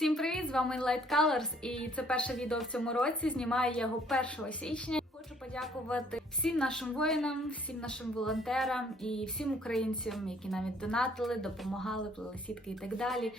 Всім привіт! З вами Light Colors і це перше відео в цьому році. Знімаю його 1 січня. Хочу подякувати всім нашим воїнам, всім нашим волонтерам і всім українцям, які навіть донатили, допомагали, плели сітки і так далі.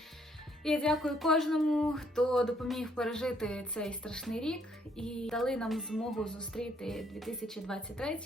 Я дякую кожному, хто допоміг пережити цей страшний рік і дали нам змогу зустріти 2023.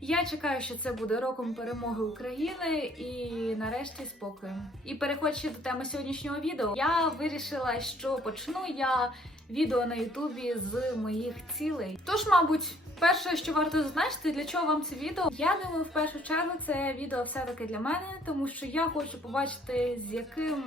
Я чекаю, що це буде роком перемоги України і нарешті спокою. І переходячи до теми сьогоднішнього відео, я вирішила, що почну я відео на Ютубі з моїх цілей. Тож, мабуть, перше, що варто зазначити, для чого вам це відео, я думаю, в першу чергу це відео все-таки для мене, тому що я хочу побачити, з яким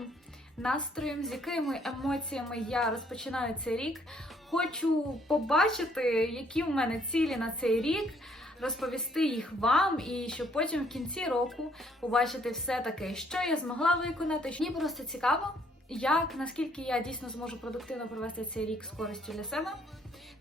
настроєм, з якими емоціями я розпочинаю цей рік. Хочу побачити, які в мене цілі на цей рік розповісти їх вам, і щоб потім в кінці року побачити все таке, що я змогла виконати. Мені просто цікаво, як наскільки я дійсно зможу продуктивно провести цей рік з користю для себе.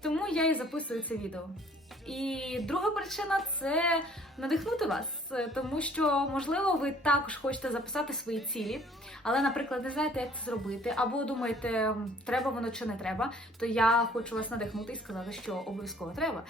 Тому я і записую це відео. І друга причина це надихнути вас, тому що можливо ви також хочете записати свої цілі, але, наприклад, не знаєте, як це зробити, або думаєте, треба воно чи не треба, то я хочу вас надихнути і сказати, що обов'язково треба.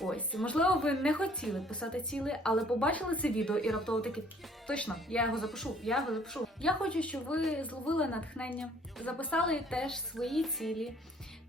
Ось, можливо, ви не хотіли писати цілі, але побачили це відео і раптово такі точно, я його запишу, я його запишу. Я хочу, щоб ви зловили натхнення, записали теж свої цілі.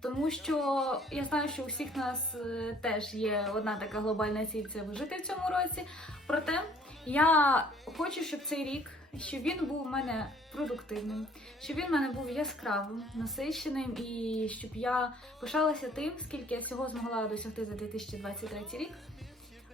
Тому що я знаю, що у всіх нас е, теж є одна така глобальна ціль це вижити в цьому році. Проте я хочу, щоб цей рік, щоб він був у мене продуктивним, щоб він у мене був яскравим, насиченим, і щоб я пишалася тим, скільки я всього змогла досягти за 2023 рік,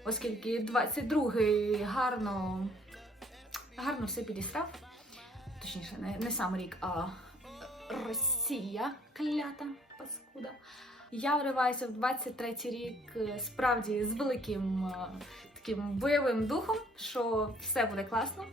оскільки 22-й гарно, гарно все підістрав. Точніше, не, не сам рік, а Росія клята паскуда. Я вриваюся в 23-й рік е, справді з великим е, таким бойовим духом, що все буде класно,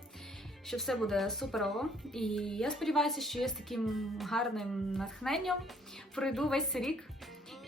що все буде суперово. І я сподіваюся, що я з таким гарним натхненням пройду весь рік.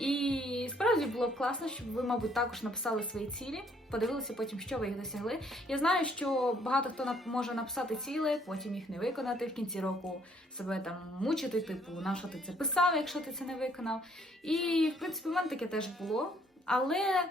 І справді було б класно, щоб ви, мабуть, також написали свої цілі, подивилися потім, що ви їх досягли. Я знаю, що багато хто може написати цілі, потім їх не виконати в кінці року себе там мучити, типу, на що ти це писав, якщо ти це не виконав. І в принципі, в мене таке теж було. Але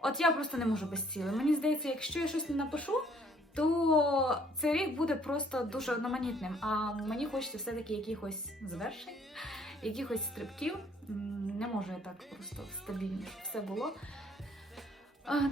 от я просто не можу без цілей. Мені здається, якщо я щось не напишу, то цей рік буде просто дуже одноманітним. А мені хочеться все-таки якихось звершень, якихось стрибків. Не можу я так просто стабільно, все було.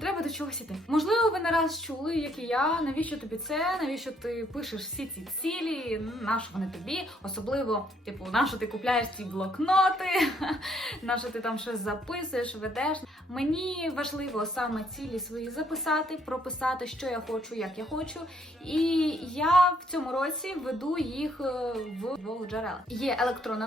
Треба до чогось іти. Можливо, ви не раз чули, як і я, навіщо тобі це, навіщо ти пишеш всі ці цілі, нащо вони тобі, особливо, типу, нащо ти купляєш ці блокноти, нащо ти там щось записуєш, ведеш. Мені важливо саме цілі свої записати, прописати, що я хочу, як я хочу. І я в цьому році веду їх е, в двох джерелах. Є електронна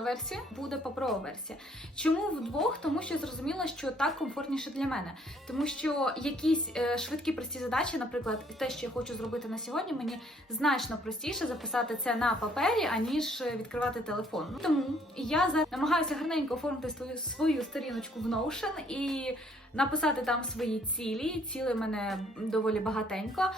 версія, буде паперова версія. Чому вдвох? Тому що зрозуміла, що так комфортніше для мене. Тому що якісь е, швидкі прості задачі, наприклад, те, що я хочу зробити на сьогодні, мені значно простіше записати це на папері, аніж е, відкривати телефон. Тому я зараз намагаюся гарненько оформити свою свою сторіночку в Notion і написати там свої цілі. Цілі в мене доволі багатенько.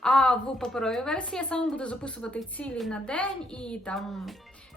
А в паперовій версії я саме буду записувати цілі на день і там.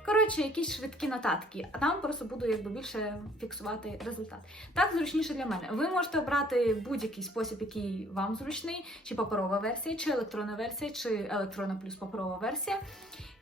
Коротше, якісь швидкі нотатки, а там просто буду якби більше фіксувати результат. Так зручніше для мене. Ви можете обрати будь-який спосіб, який вам зручний, чи паперова версія, чи електронна версія, чи електронна плюс паперова версія.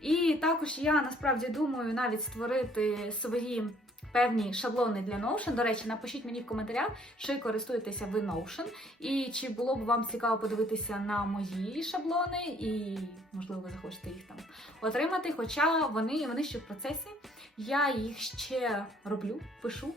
І також я насправді думаю навіть створити свої певні шаблони для Notion. До речі, напишіть мені в коментарях, чи користуєтеся ви Notion, і чи було б вам цікаво подивитися на мої шаблони, і можливо ви захочете їх там отримати. Хоча вони, вони ще в процесі. Я їх ще роблю, пишу,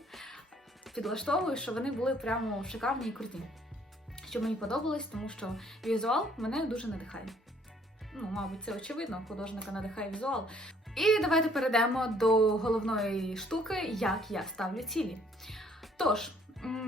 підлаштовую, щоб вони були прямо шикарні і круті. Що мені подобалось, тому що візуал мене дуже надихає. Ну, мабуть, це очевидно, художника надихає візуал. І давайте перейдемо до головної штуки, як я ставлю цілі. Тож,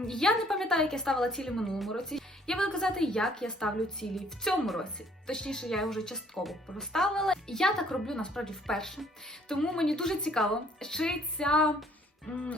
я не пам'ятаю, як я ставила цілі минулому році. Я буду казати, як я ставлю цілі в цьому році. Точніше, я вже частково проставила. Я так роблю насправді вперше. Тому мені дуже цікаво, чи ця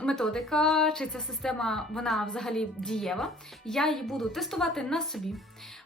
методика, чи ця система вона взагалі дієва. Я її буду тестувати на собі.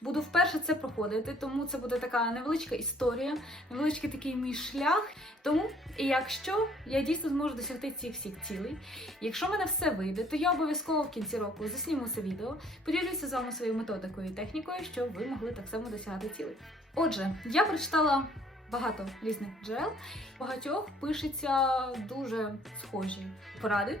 Буду вперше це проходити, тому це буде така невеличка історія, невеличкий такий мій шлях. Тому, якщо я дійсно зможу досягти цих всіх цілей, якщо в мене все вийде, то я обов'язково в кінці року засніму це відео, поділюся з вами своєю методикою і технікою, щоб ви могли так само досягати цілей. Отже, я прочитала багато різних джерел. Багатьох пишеться дуже схожі поради.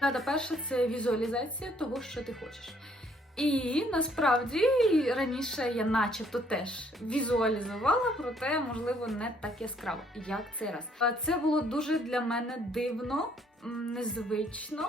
Рада перша це візуалізація того, що ти хочеш. І насправді раніше я начебто теж візуалізувала, проте, можливо, не так яскраво, як цей раз. Це було дуже для мене дивно, незвично.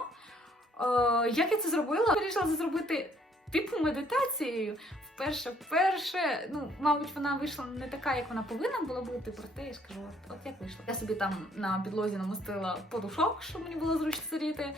Е, Як я це зробила? Вирішила це зробити типу медитацією. Вперше, вперше, ну, мабуть, вона вийшла не така, як вона повинна була бути, проте я скажу, от, от як вийшло. Я собі там на підлозі намостила подушок, щоб мені було зручно сидіти.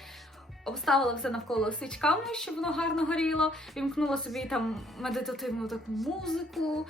Обставила все навколо свічками, щоб воно гарно горіло. Вімкнула собі там медитативну таку музику,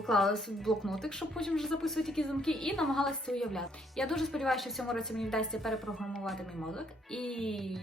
поклала собі блокнотик, щоб потім вже записувати якісь думки, і намагалася це уявляти. Я дуже сподіваюся, що в цьому році мені вдасться перепрограмувати мій мозок і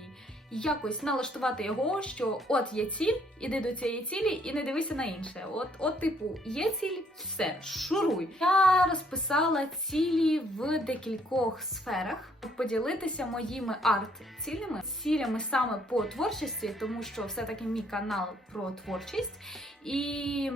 якось налаштувати його, що от є ціль, іди до цієї цілі і не дивися на інше. От, от, типу, є ціль, все, шуруй. Я розписала цілі в декількох сферах, щоб поділитися моїми арт-цілями, цілями саме по творчості, тому що все-таки мій канал про творчість. І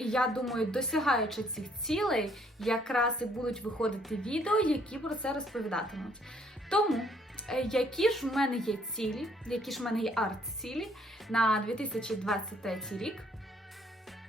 м, я думаю, досягаючи цих цілей, якраз і будуть виходити відео, які про це розповідатимуть. Тому Е, Які ж в мене є цілі, які ж в мене є арт-цілі на 2023 рік?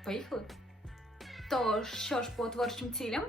Поїхали. То що ж по творчим цілям?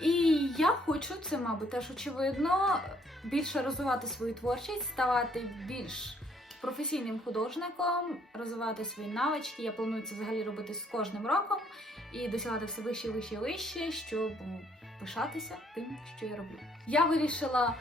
І я хочу, це, мабуть, теж очевидно, більше розвивати свою творчість, ставати більш професійним художником, розвивати свої навички. Я планую це взагалі робити з кожним роком і досягати все вище, вище, вище, щоб пишатися тим, що я роблю. Я вирішила.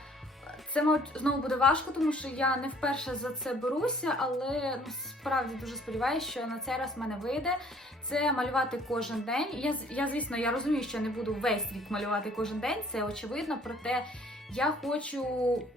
Це знову буде важко, тому що я не вперше за це беруся, але ну, справді дуже сподіваюся, що на цей раз в мене вийде. Це малювати кожен день. Я, я, звісно, я розумію, що я не буду весь рік малювати кожен день, це очевидно. Проте я хочу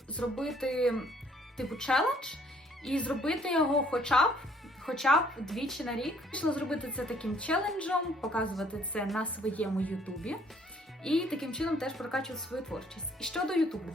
зробити типу челендж і зробити його хоча б. Хоча б двічі на рік Вирішила зробити це таким челенджем, показувати це на своєму Ютубі і таким чином теж прокачувати свою творчість. І щодо Ютубу,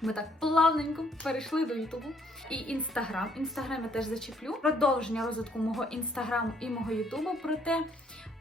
ми так плавненько перейшли до Ютубу і Інстаграм. Інстаграм я теж зачеплю. Продовження розвитку мого інстаграму і мого Ютубу. Проте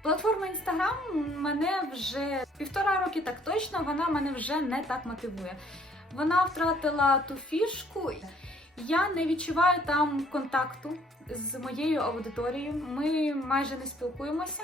платформа Інстаграм мене вже півтора роки так точно, вона мене вже не так мотивує. Вона втратила ту фішку. Я не відчуваю там контакту з моєю аудиторією. Ми майже не спілкуємося.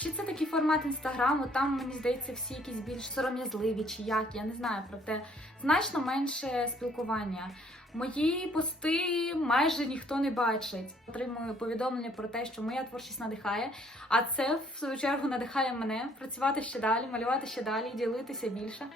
Чи це такий формат інстаграму? Там мені здається, всі якісь більш сором'язливі, чи як, я не знаю, проте значно менше спілкування. Мої пости майже ніхто не бачить. Отримую повідомлення про те, що моя творчість надихає, а це в свою чергу надихає мене працювати ще далі, малювати ще далі, ділитися більше.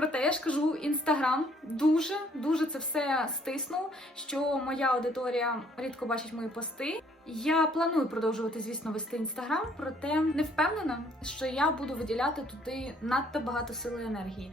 Проте я ж кажу, інстаграм дуже дуже це все стиснув, що моя аудиторія рідко бачить мої пости. Я планую продовжувати, звісно, вести інстаграм, проте не впевнена, що я буду виділяти туди надто багато сили і енергії.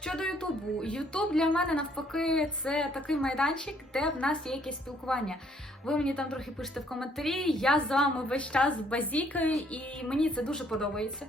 Щодо Ютубу, Ютуб для мене навпаки це такий майданчик, де в нас є якесь спілкування. Ви мені там трохи пишете в коментарі, я з вами весь час базікаю, і мені це дуже подобається.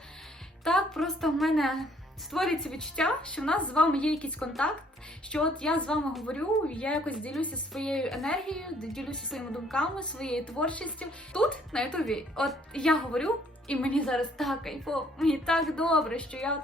Так, просто в мене створюється відчуття, що в нас з вами є якийсь контакт, що от я з вами говорю, я якось ділюся своєю енергією, ділюся своїми думками, своєю творчістю. Тут на Ютубі, от я говорю, і мені зараз так кайфово, мені так добре, що я от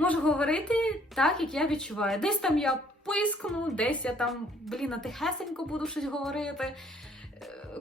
можу говорити так, як я відчуваю. Десь там я пискну, десь я там, блін, тихесенько буду щось говорити.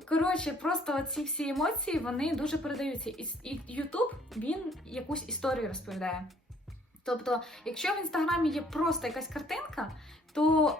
Коротше, просто ці всі емоції вони дуже передаються. І Ютуб він якусь історію розповідає. Тобто, якщо в інстаграмі є просто якась картинка, то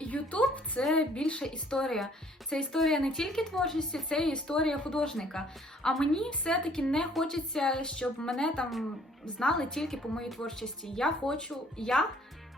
Ютуб це більше історія. Це історія не тільки творчості, це історія художника. А мені все-таки не хочеться, щоб мене там знали тільки по моїй творчості. Я хочу, я.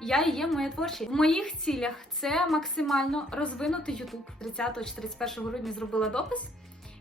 Я і є моя творчість. В моїх цілях це максимально розвинути YouTube. 30 чи 31 грудня зробила допис.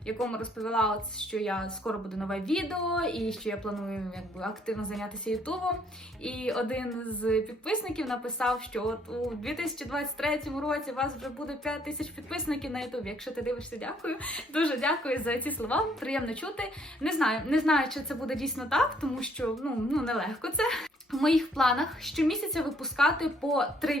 Якому розповіла, от, що я скоро буде нове відео, і що я планую якби активно зайнятися Ютубом. І один з підписників написав, що от у 2023 році у вас вже буде 5 тисяч підписників на Ютубі. Якщо ти дивишся, дякую. Дуже дякую за ці слова. Приємно чути. Не знаю, не знаю, чи це буде дійсно так, тому що ну, ну нелегко це. В моїх планах щомісяця випускати по три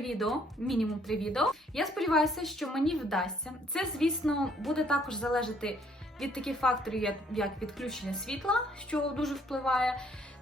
відео, мінімум три відео. Я сподіваюся, що мені вдасться. Це, звісно, буде також залежати від таких факторів, як, відключення світла, що дуже впливає.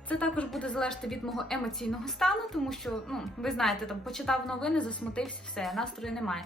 Це також буде залежати від мого емоційного стану, тому що, ну, ви знаєте, там почитав новини, засмутився, все, настрою немає.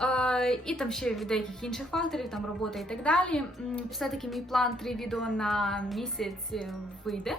Е, і там ще від деяких інших факторів, там робота і так далі. Все-таки мій план три відео на місяць е, вийде.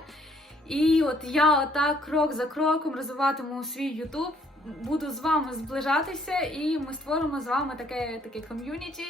І от я отак крок за кроком розвиватиму свій Ютуб, буду з вами зближатися, і ми створимо з вами таке, таке ком'юніті.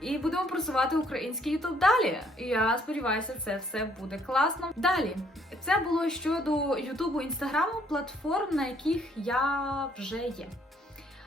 І будемо просувати український Ютуб далі. Я сподіваюся, це все буде класно. Далі, це було щодо Ютубу Інстаграму, платформ, на яких я вже є.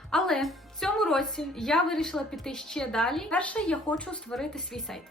Але в цьому році я вирішила піти ще далі. Перше, я хочу створити свій сайт.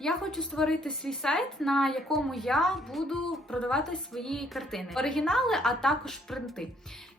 Я хочу створити свій сайт, на якому я буду продавати свої картини, оригінали, а також принти.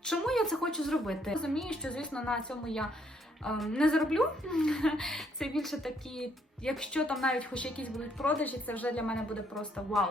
Чому я це хочу зробити? Розумію, що звісно на цьому я не зароблю. Це більше такі, якщо там навіть хоч якісь будуть продажі, це вже для мене буде просто вау.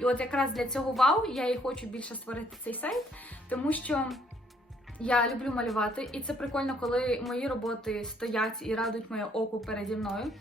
І от якраз для цього вау я і хочу більше створити цей сайт, тому що. Я люблю малювати, і це прикольно, коли мої роботи стоять і радують моє око переді мною.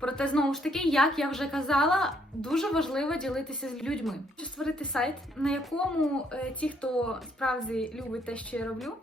Проте, знову ж таки, як я вже казала, дуже важливо ділитися з людьми. Хочу створити сайт, на якому е, ті, хто справді любить те, що я роблю,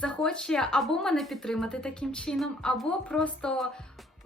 захоче або мене підтримати таким чином, або просто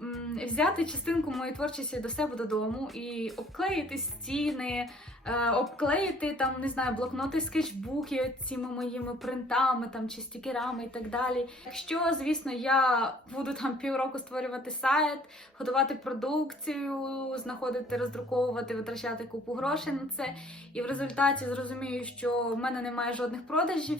м, взяти частинку моєї творчості до себе додому і обклеїти стіни, е, обклеїти там, не знаю, блокноти, скетчбуки цими моїми принтами там чи стікерами і так далі. Якщо, звісно, я буду там півроку створювати сайт, готувати продукцію, знаходити, роздруковувати, витрачати купу грошей на це, і в результаті зрозумію, що в мене немає жодних продажів,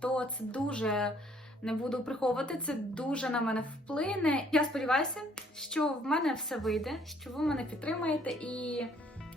то це дуже. Не буду приховувати, це дуже на мене вплине. Я сподіваюся, що в мене все вийде, що ви мене підтримаєте і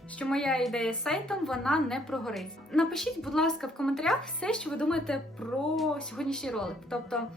що моя ідея з сайтом вона не прогорить. Напишіть, будь ласка, в коментарях все, що ви думаєте про сьогоднішній ролик. Тобто,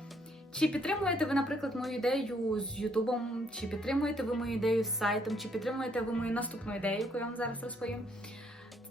чи підтримуєте ви, наприклад, мою ідею з Ютубом, чи підтримуєте ви мою ідею з сайтом, чи підтримуєте ви мою наступну ідею, яку я вам зараз розповім.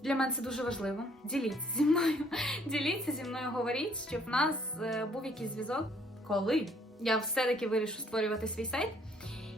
Для мене це дуже важливо. Діліться зі мною. Діліться зі мною, говоріть, щоб в нас е, був якийсь зв'язок. Коли я все-таки вирішу створювати свій сайт,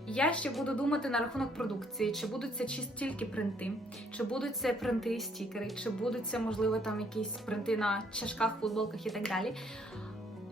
я ще буду думати на рахунок продукції, чи будуть це тільки принти, чи будуть це принти і стікери, чи будуть це, можливо, там якісь принти на чашках, футболках і так далі.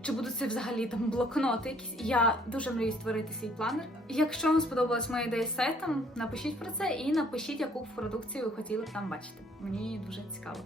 Чи будуть це взагалі там блокноти якісь? Я дуже мрію створити свій планер. Якщо вам сподобалась моя ідея з сайтом, напишіть про це і напишіть, яку продукцію ви хотіли б там бачити. Мені дуже цікаво.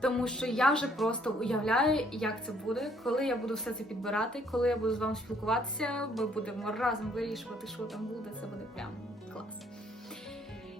Тому що я вже просто уявляю, як це буде, коли я буду все це підбирати, коли я буду з вами спілкуватися, ми будемо разом вирішувати, що там буде. Це буде прям клас.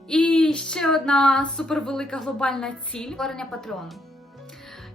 І ще одна супервелика глобальна ціль створення Патреону.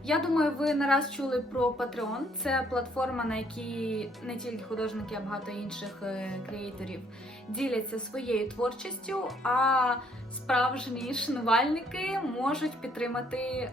Я думаю, ви не раз чули про Patreon. Це платформа, на якій не тільки художники, а багато інших е, креаторів діляться своєю творчістю, а справжні шанувальники можуть підтримати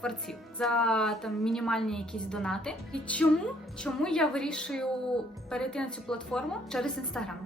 творців за там мінімальні якісь донати. І чому? Чому я вирішую перейти на цю платформу через інстаграм?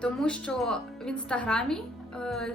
Тому що в інстаграмі,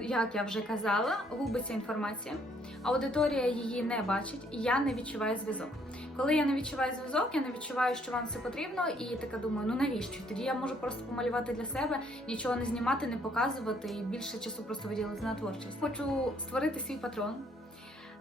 як я вже казала, губиться інформація. Аудиторія її не бачить, і я не відчуваю зв'язок. Коли я не відчуваю зв'язок, я не відчуваю, що вам все потрібно, і така думаю, ну навіщо? Тоді я можу просто помалювати для себе, нічого не знімати, не показувати і більше часу просто виділити на творчість. Хочу створити свій патрон,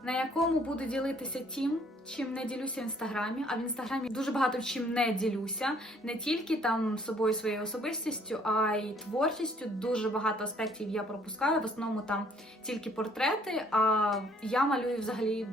на якому буду ділитися тим, чим не ділюся в інстаграмі. А в інстаграмі дуже багато чим не ділюся, не тільки там собою своєю особистістю, а й творчістю. Дуже багато аспектів я пропускаю. В основному там тільки портрети. А я малюю взагалі.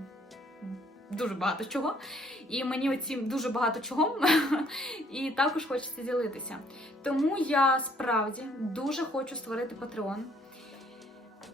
Дуже багато чого, і мені оцім дуже багато чого, і також хочеться ділитися. Тому я справді дуже хочу створити Patreon.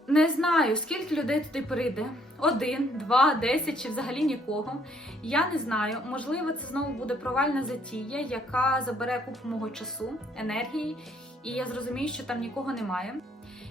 Не знаю, скільки людей туди прийде. Один, два, десять чи взагалі нікого. Я не знаю. Можливо, це знову буде провальна затія, яка забере купу мого часу, енергії, і я зрозумію, що там нікого немає.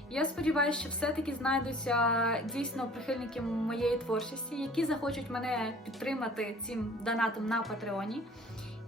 Я сподіваюся, що все-таки знайдуться дійсно прихильники моєї творчості, які захочуть мене підтримати цим донатом на Патреоні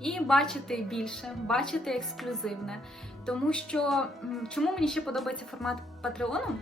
і бачити більше, бачити ексклюзивне. Тому що чому мені ще подобається формат Патреону?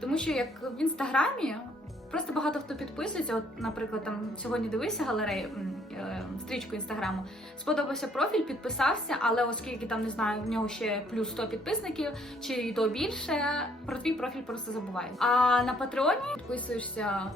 Тому що як в інстаграмі просто багато хто підписується. От, наприклад, там сьогодні дивився галерею е, стрічку інстаграму, сподобався профіль, підписався, але оскільки там не знаю, в нього ще плюс 100 підписників чи й то більше, про твій профіль просто забувають. А на Патреоні підписуєшся.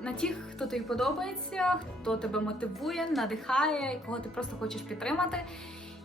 На тих, хто тобі подобається, хто тебе мотивує, надихає, кого ти просто хочеш підтримати.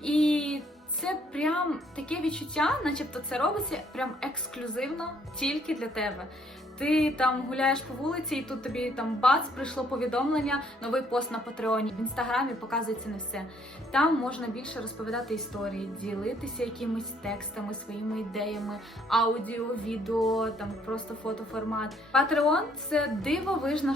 І це прям таке відчуття, начебто це робиться прям ексклюзивно тільки для тебе. Ти там гуляєш по вулиці, і тут тобі там бац, прийшло повідомлення, новий пост на Патреоні. В інстаграмі показується не все. Там можна більше розповідати історії, ділитися якимись текстами, своїми ідеями, аудіо, відео, там просто фотоформат. Патреон це дивовижна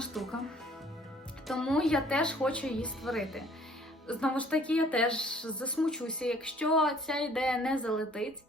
штука. Тому я теж хочу її створити. Знову ж таки, я теж засмучуся, якщо ця ідея не залетить.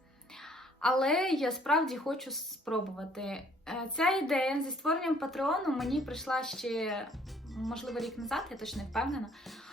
Але я справді хочу спробувати. Е, Ця ідея зі створенням Патреону мені прийшла ще, можливо, рік назад, я точно не впевнена.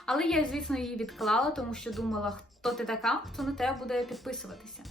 Але я, звісно, її відклала, тому що думала, хто ти така, хто на тебе буде підписуватися.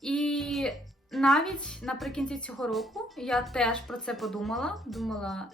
І навіть наприкінці цього року я теж про це подумала. Думала,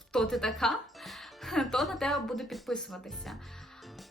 хто ти така, хто на тебе буде підписуватися.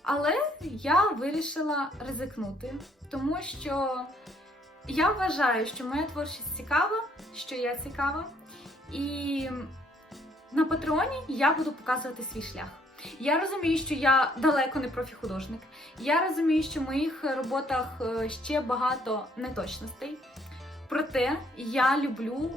Але я вирішила ризикнути, тому що я вважаю, що моя творчість цікава, що я цікава, і на Патреоні я буду показувати свій шлях. Я розумію, що я далеко не профі-художник. Я розумію, що в моїх роботах е, ще багато неточностей. Проте я люблю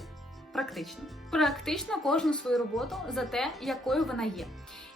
практично. Практично кожну свою роботу за те, якою вона є.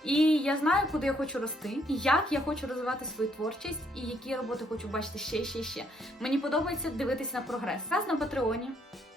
І я знаю, куди я хочу рости, як я хочу розвивати свою творчість, і які роботи хочу бачити ще, ще, ще. Мені подобається дивитися на прогрес. Раз на Патреоні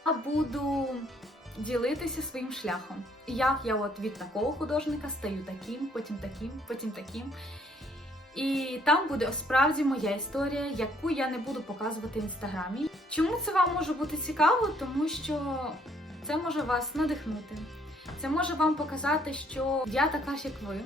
я буду ділитися своїм шляхом. Як я от від такого художника стаю таким, потім таким, потім таким. І там буде справді моя історія, яку я не буду показувати в інстаграмі. Чому це вам може бути цікаво? Тому що це може вас надихнути. Це може вам показати, що я така ж, як ви,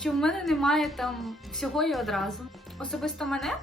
що в мене немає там всього і одразу. Особисто мене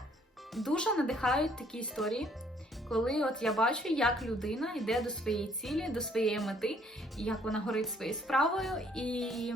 дуже надихають такі історії, коли от я бачу, як людина йде до своєї цілі, до своєї мети, як вона горить своєю справою. І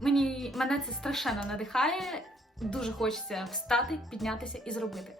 мені мене це страшенно надихає. Дуже хочеться встати, піднятися і зробити.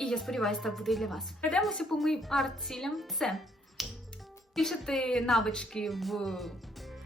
І я сподіваюся, так буде і для вас. Пройдемося по моїм арт-цілям. Це збільшити навички в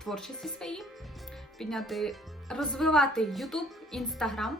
творчості своїй, підняти, розвивати YouTube, Instagram,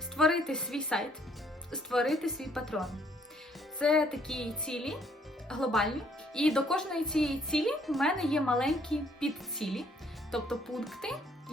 створити свій сайт, створити свій патрон. Це такі цілі глобальні. І до кожної цієї цілі в мене є маленькі підцілі, тобто пункти,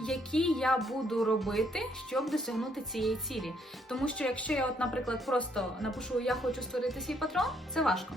які я буду робити, щоб досягнути цієї цілі. Тому що якщо я, от, наприклад, просто напишу Я хочу створити свій патрон, це важко.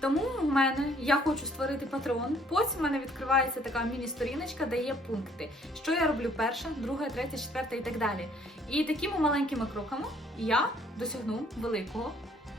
Тому в мене я хочу створити патрон. Потім в мене відкривається така міні-сторіночка, де є пункти, що я роблю перше, друге, третє, четверте і так далі. І такими маленькими кроками я досягну великого,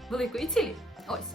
великої цілі. Ось.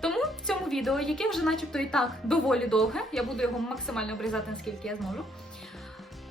Тому в цьому відео, яке вже начебто і так доволі довге, я буду його максимально обрізати, наскільки я зможу.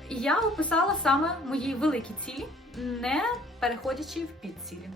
Я описала саме мої великі цілі, не переходячи в підцілі.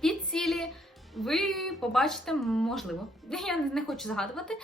Підцілі ви побачите, можливо, я не хочу загадувати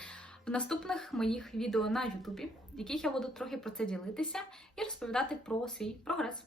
в наступних моїх відео на Ютубі, в яких я буду трохи про це ділитися і розповідати про свій прогрес.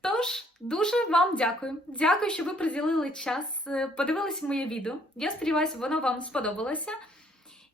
Тож, дуже вам дякую. Дякую, що ви приділили час, е, подивилися моє відео. Я сподіваюся, воно вам сподобалося.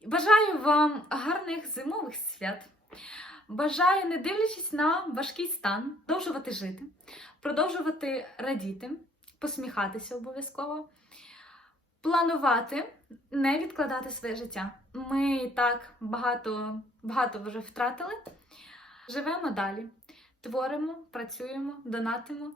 Бажаю вам гарних зимових свят. Бажаю, не дивлячись на важкий стан, продовжувати жити, продовжувати радіти, посміхатися обов'язково, планувати, не відкладати своє життя. Ми так багато, багато вже втратили. Живемо далі, творимо, працюємо, донатимо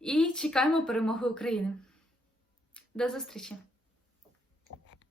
і чекаємо перемоги України. До зустрічі!